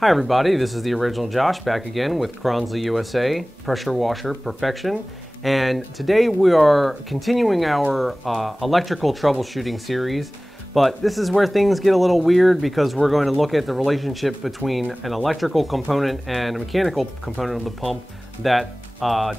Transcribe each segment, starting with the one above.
Hi everybody, this is the original Josh back again with Kranzle USA Pressure Washer Perfection. And today we are continuing our uh, electrical troubleshooting series, but this is where things get a little weird because we're going to look at the relationship between an electrical component and a mechanical component of the pump that, uh,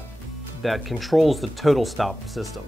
that controls the total stop system.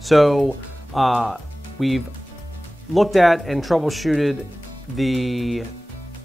So uh, we've looked at and troubleshooted the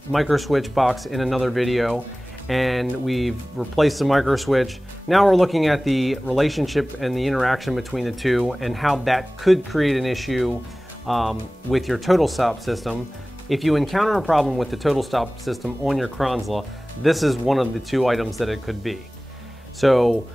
micro switch box in another video and we've replaced the micro switch. Now we're looking at the relationship and the interaction between the two and how that could create an issue um, with your total stop system. If you encounter a problem with the total stop system on your Kranzle, this is one of the two items that it could be. So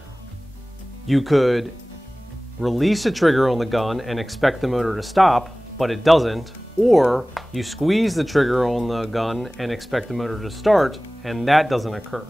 you could release a trigger on the gun and expect the motor to stop, but it doesn't, or you squeeze the trigger on the gun and expect the motor to start and that doesn't occur.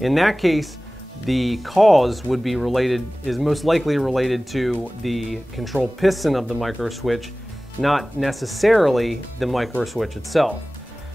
In that case, the cause would be related, is most likely related to the control piston of the micro switch, not necessarily the micro switch itself.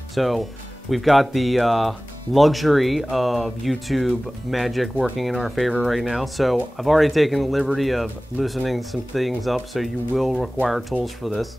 So we've got the uh, luxury of YouTube magic working in our favor right now. So I've already taken the liberty of loosening some things up, so you will require tools for this.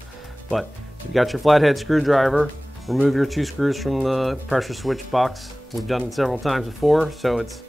But You've got your flathead screwdriver. Remove your two screws from the pressure switch box. We've done it several times before, so it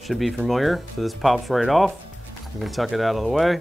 should be familiar. So this pops right off. You can tuck it out of the way.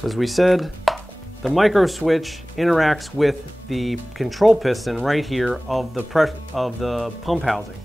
So As we said, the micro switch interacts with the control piston right here of the, of the pump housing.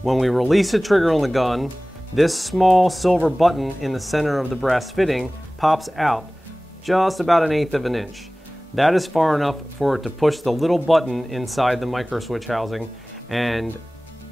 When we release a trigger on the gun, this small silver button in the center of the brass fitting pops out just about an eighth of an inch. That is far enough for it to push the little button inside the micro switch housing and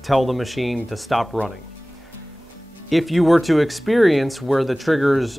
tell the machine to stop running. If you were to experience where the trigger's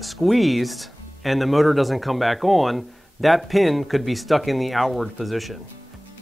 squeezed and the motor doesn't come back on, that pin could be stuck in the outward position.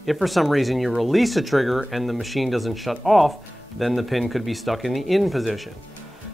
If for some reason you release a trigger and the machine doesn't shut off, then the pin could be stuck in the in position.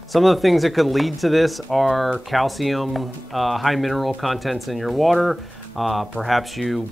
Some of the things that could lead to this are calcium, uh, high mineral contents in your water, uh, perhaps you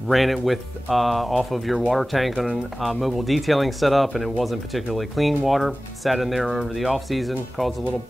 ran it with uh, off of your water tank on a uh, mobile detailing setup and it wasn't particularly clean water, sat in there over the off season, caused a little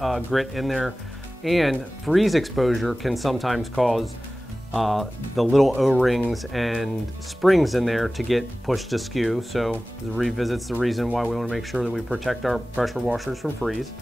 uh, grit in there. And freeze exposure can sometimes cause uh, the little O-rings and springs in there to get pushed askew. So revisits the reason why we want to make sure that we protect our pressure washers from freeze.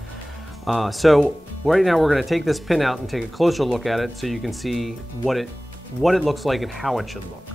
Uh, so right now we're going to take this pin out and take a closer look at it so you can see what it, what it looks like and how it should look.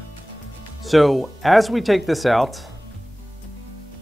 So as we take this out,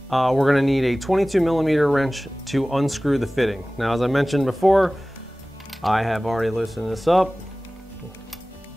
uh, we're going to need a 22 millimeter wrench to unscrew the fitting. Now as I mentioned before, I have already loosened this up,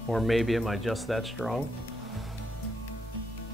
or maybe am I just that strong?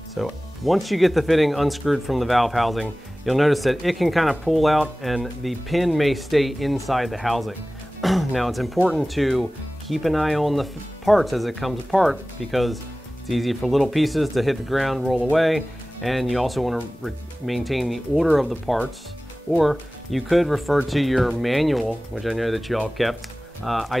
So once you get the fitting unscrewed from the valve housing, you'll notice that it can kind of pull out and the pin may stay inside the housing. now it's important to keep an eye on the parts as it comes apart because it's easy for little pieces to hit the ground, roll away, and you also want to maintain the order of the parts or you could refer to your manual, which I know that you all kept. Uh, I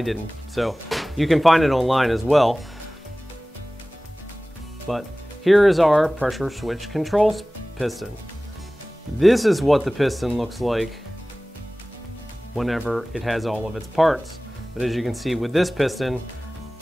didn't. So you can find it online as well. But here is our pressure switch control piston. This is what the piston looks like whenever it has all of its parts. But as you can see with this piston,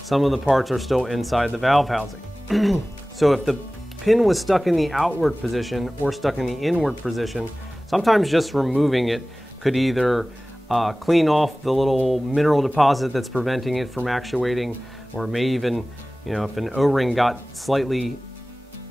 some of the parts are still inside the valve housing. so if the pin was stuck in the outward position or stuck in the inward position, sometimes just removing it could either uh, clean off the little mineral deposit that's preventing it from actuating or may even, you know, if an O-ring got slightly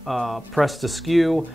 uh, pressed askew,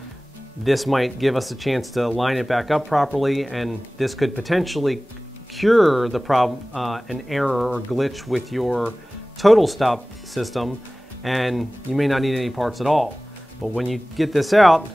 this might give us a chance to line it back up properly and this could potentially cure the problem, uh, an error or glitch with your total stop system and you may not need any parts at all. But when you get this out,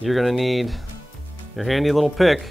you're gonna need your handy little pick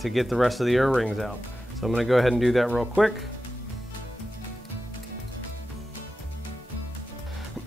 to get the rest of the O-rings out. So I'm gonna go ahead and do that real quick.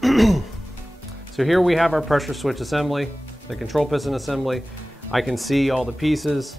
so here we have our pressure switch assembly the control piston assembly. I can see all the pieces.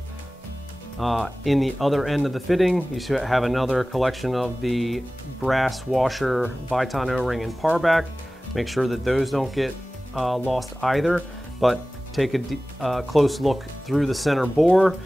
Uh, in the other end of the fitting, you have another collection of the brass washer, Viton O-ring, and Parbak. Make sure that those don't get uh, lost either. But take a uh, close look through the center bore.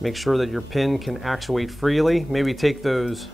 Make sure that your pin can actuate freely. Maybe take those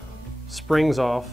springs off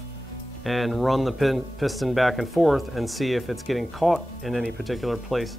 and run the pin, piston back and forth and see if it's getting caught in any particular place.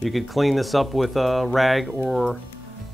You could clean this up with a rag or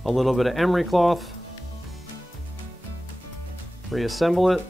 a little bit of emery cloth, reassemble it,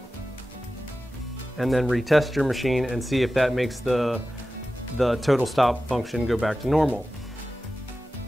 and then retest your machine and see if that makes the, the total stop function go back to normal.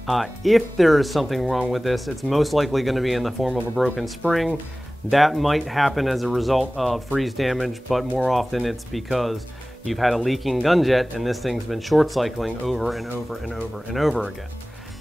Uh, if there is something wrong with this, it's most likely going to be in the form of a broken spring. That might happen as a result of freeze damage, but more often it's because you've had a leaking gun jet and this thing's been short cycling over and over and over and over again.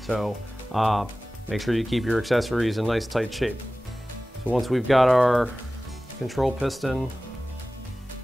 So uh, make sure you keep your accessories in nice tight shape. So once we've got our control piston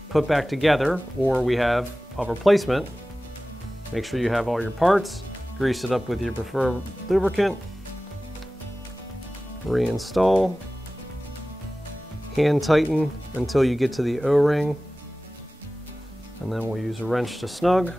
put back together or we have a replacement, make sure you have all your parts, grease it up with your preferred lubricant, reinstall, hand tighten until you get to the O-ring and then we'll use a wrench to snug.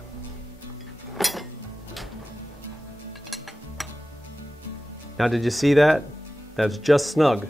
Now did you see that? That's just snug.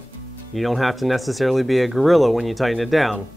You don't have to necessarily be a gorilla when you tighten it down.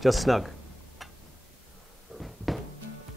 Just snug.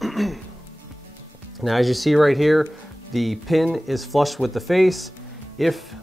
now as you see right here, the pin is flush with the face. If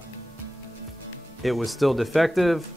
it was still defective,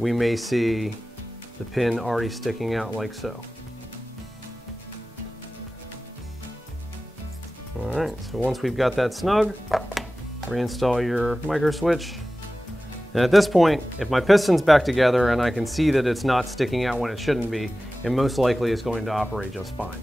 we may see the pin already sticking out like so. All right, so once we've got that snug, reinstall your micro switch. And at this point, if my piston's back together and I can see that it's not sticking out when it shouldn't be, it most likely is going to operate just fine.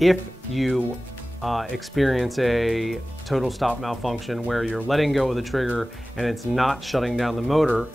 If you uh, experience a total stop malfunction where you're letting go of the trigger and it's not shutting down the motor,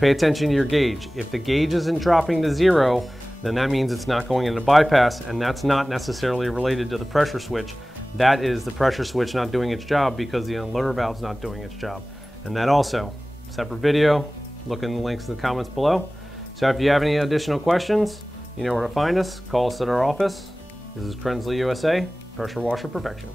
pay attention to your gauge. If the gauge isn't dropping to zero, then that means it's not going into bypass and that's not necessarily related to the pressure switch. That is the pressure switch not doing its job because the unloader valve's not doing its job. And that also, separate video, look in the links in the comments below. So if you have any additional questions, you know where to find us. Call us at our office. This is Kranzle USA, Pressure Washer Perfection.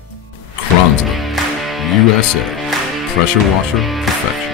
Kranzle USA, Pressure Washer Perfection.